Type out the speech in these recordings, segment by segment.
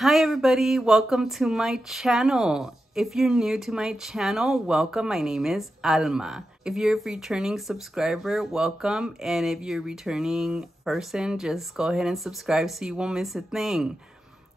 Hi everybody, welcome to my channel. If you're new to my channel, welcome. My name is Alma. If you're a returning subscriber, welcome. And if you're a returning person, just go ahead and subscribe so you won't miss a thing.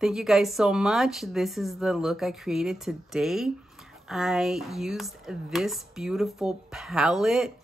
Thank you guys so much. This is the look I created today. I used this beautiful palette.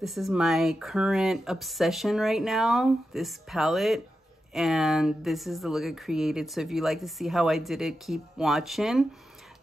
This is my current obsession right now, this palette and this is the look I created. So if you like to see how I did it, keep watching.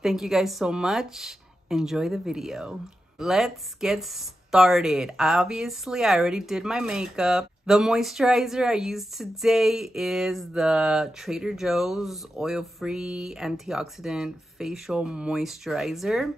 Thank you guys so much. Enjoy the video. Let's get started. Obviously, I already did my makeup. The moisturizer I used today is the Trader Joe's oil-free antioxidant facial moisturizer.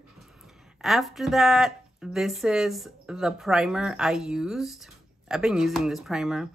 After that, this is the primer I used. I've been using this primer.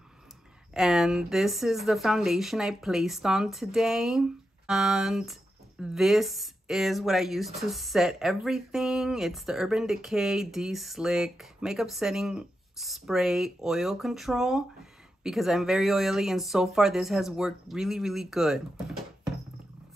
And this is the foundation I placed on today. And this is what I use to set everything. It's the Urban Decay De-Slick Makeup Setting Spray Oil Control because I'm very oily and so far this has worked really, really good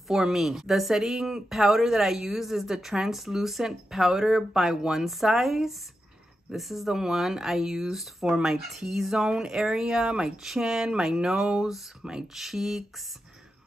for me. The setting powder that I use is the translucent powder by One Size. This is the one I used for my T-zone area, my chin, my nose, my cheeks,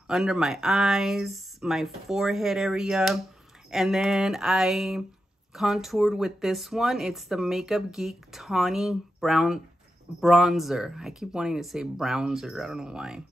under my eyes, my forehead area. And then I contoured with this one. It's the Makeup Geek Tawny Brown Bronzer. I keep wanting to say bronzer. I don't know why.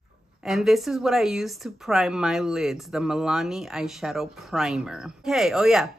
And this is what I use to prime my lids, the Milani Eyeshadow Primer. Okay, oh yeah.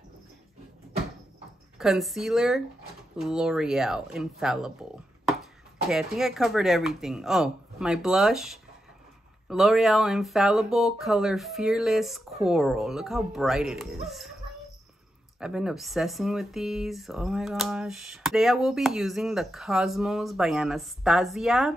Concealer, L'Oreal Infallible. Okay, I think I covered everything. Oh, my blush, L'Oreal Infallible Color Fearless Coral. Look how bright it is. I've been obsessing with these. Oh my gosh. Today I will be using the Cosmos by Anastasia.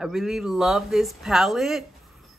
I really love this palette.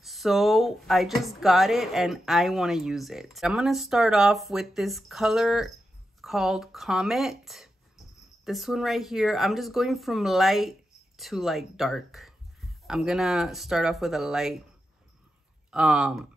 So I just got it and I want to use it. I'm going to start off with this color called Comet. This one right here, I'm just going from light to like dark. I'm gonna start off with a light um,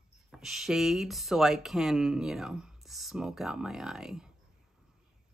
shade so I can, you know, smoke out my eye.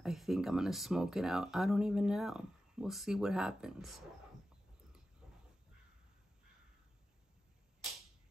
I think I'm gonna smoke it out. I don't even know. We'll see what happens.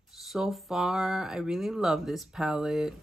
So far, I really love this palette.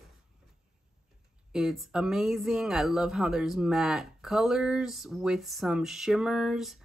It's amazing. I love how there's matte colors with some shimmers.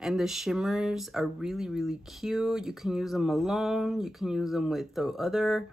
And the shimmers are really, really cute. You can use them alone. You can use them with the other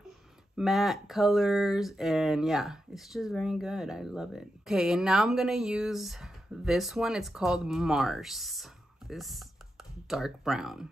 matte colors. And yeah, it's just very good. I love it. Okay, and now I'm going to use this one. It's called Mars. This dark brown.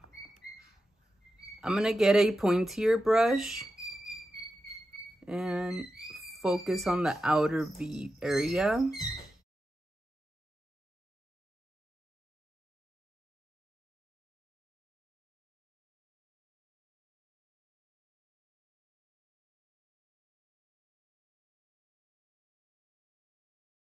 I'm going to get a pointier brush. And focus on the outer V area.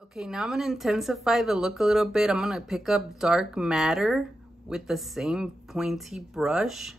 Okay, now I'm going to intensify the look a little bit. I'm going to pick up Dark Matter with the same pointy brush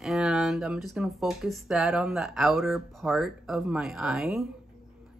and I'm just gonna focus that on the outer part of my eye.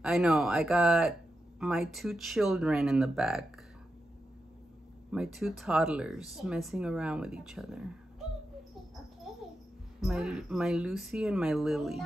I know, I got my two children in the back. My two toddlers messing around with each other. My, my Lucy and my Lily.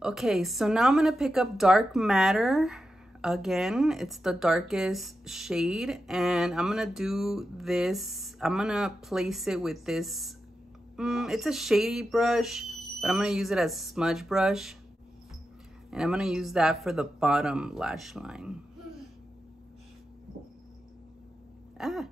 Okay, so now I'm gonna pick up Dark Matter again. It's the darkest shade and I'm gonna do this. I'm gonna place it with this, mm, it's a shady brush, but I'm gonna use it as smudge brush. And I'm gonna use that for the bottom lash line. Ah.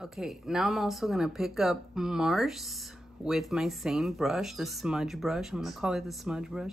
Okay, now I'm also gonna pick up Mars with my same brush, the smudge brush. I'm gonna call it the smudge brush.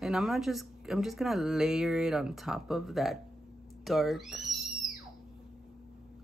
And I'm gonna just I'm just gonna layer it on top of that dark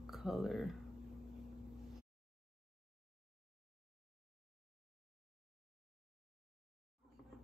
color.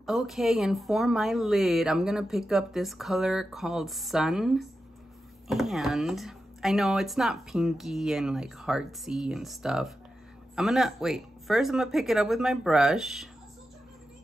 Okay, and for my lid, I'm gonna pick up this color called Sun. And I know it's not pinky and like heartsy and stuff. I'm gonna, wait, first I'm gonna pick it up with my brush.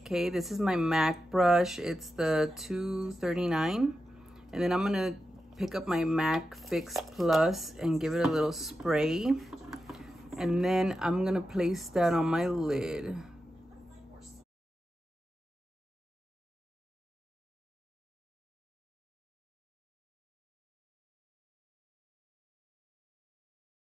Okay, this is my MAC brush. It's the 239. And then I'm gonna pick up my MAC Fix Plus and give it a little spray. And then I'm gonna place that on my lid.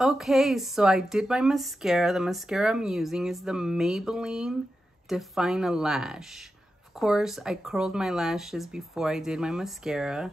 Okay, so I did my mascara. The mascara I'm using is the Maybelline Define a Lash. Of course, I curled my lashes before I did my mascara.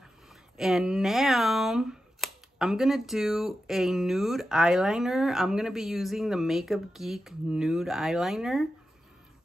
And now I'm going to do a nude eyeliner. I'm going to be using the Makeup Geek Nude Eyeliner.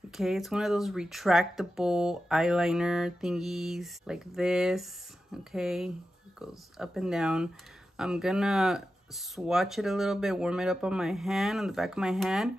Okay, it's one of those retractable eyeliner thingies like this. Okay, it goes up and down. I'm gonna swatch it a little bit, warm it up on my hand, on the back of my hand.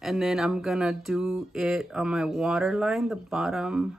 And then I'm gonna do it on my waterline, the bottom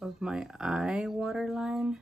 of my eye waterline.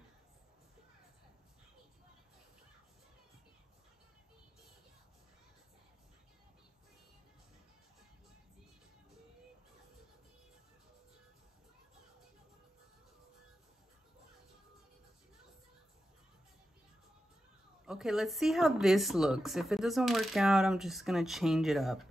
Okay, let's see how this looks. If it doesn't work out, I'm just gonna change it up.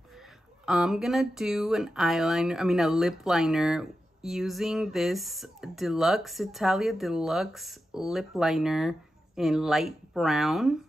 I'm gonna do an eyeliner, I mean a lip liner using this Deluxe, Italia Deluxe lip liner in light brown.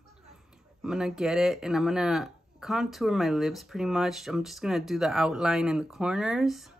I'm gonna get it and I'm gonna contour my lips pretty much. I'm just gonna do the outline in the corners.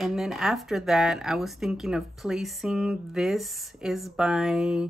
And then after that, I was thinking of placing, this is by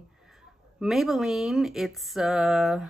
Maybelline. It's a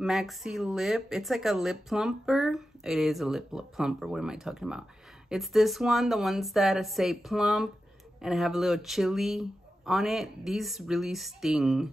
Maxi Lip. It's like a lip plumper. It is a lip plumper. What am I talking about? It's this one, the ones that say plump and have a little chili on it. These really sting.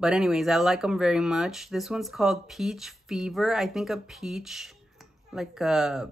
But anyways, I like them very much. This one's called Peach Fever. I think a peach, like a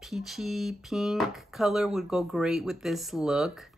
peachy pink color would go great with this look.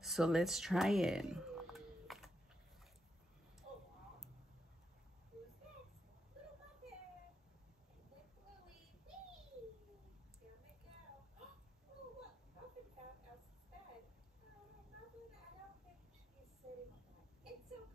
So let's try it.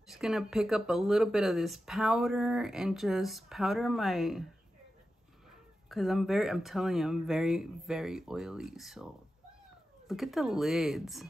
Just gonna pick up a little bit of this powder and just powder my because I'm very, I'm telling you, I'm very, very oily. So look at the lids.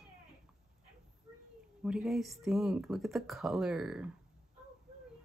What do you guys think? Look at the color.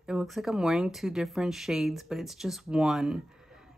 It looks like I'm wearing two different shades, but it's just one.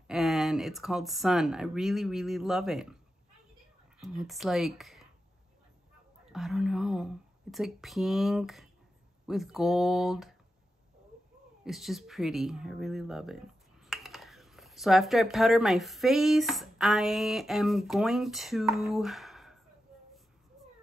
And it's called Sun. I really, really love it. It's like, I don't know. It's like pink with gold. It's just pretty. I really love it. So after I powder my face, I am going to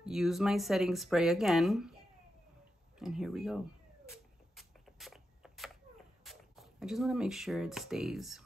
use my setting spray again. And here we go. I just want to make sure it stays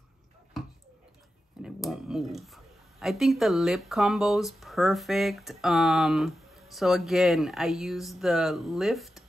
and it won't move. I think the lip combo is perfect. Um, so again, I use the Lift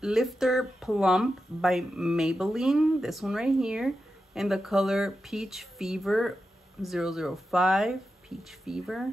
Lifter Plump by Maybelline. This one right here in the color Peach Fever 005, Peach Fever.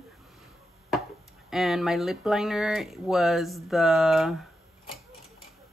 And my lip liner was the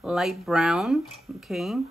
light brown, okay?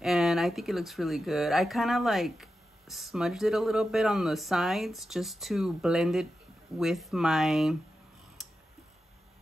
And I think it looks really good. I kind of like smudged it a little bit on the sides just to blend it with my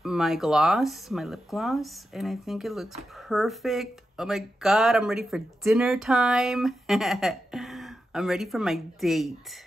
my gloss, my lip gloss, and I think it looks perfect. Oh my God, I'm ready for dinner time. I'm ready for my date.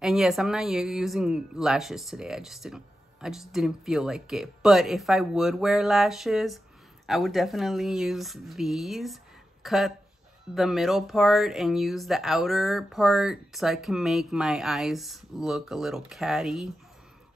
And yes, I'm not using lashes today. I just didn't, I just didn't feel like it. But if I would wear lashes, I would definitely use these. Cut the middle part and use the outer part so I can make my eyes look a little catty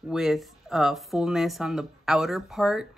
with uh, fullness on the outer part.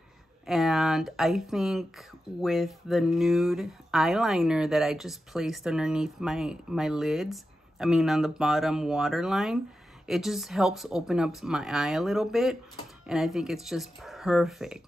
And I think with the nude eyeliner that I just placed underneath my, my lids, I mean on the bottom waterline, it just helps open up my eye a little bit. And I think it's just perfect.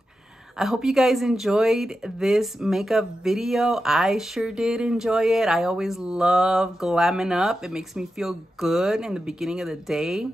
I hope you guys enjoyed this makeup video. I sure did enjoy it. I always love glamming up. It makes me feel good in the beginning of the day.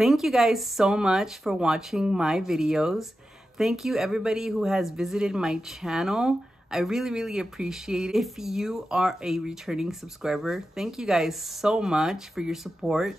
Thank you guys so much for watching my videos. Thank you everybody who has visited my channel. I really, really appreciate it. If you are a returning subscriber, thank you guys so much for your support.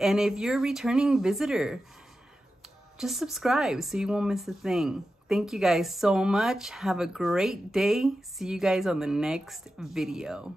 And if you're a returning visitor, just subscribe so you won't miss a thing. Thank you guys so much. Have a great day. See you guys on the next video.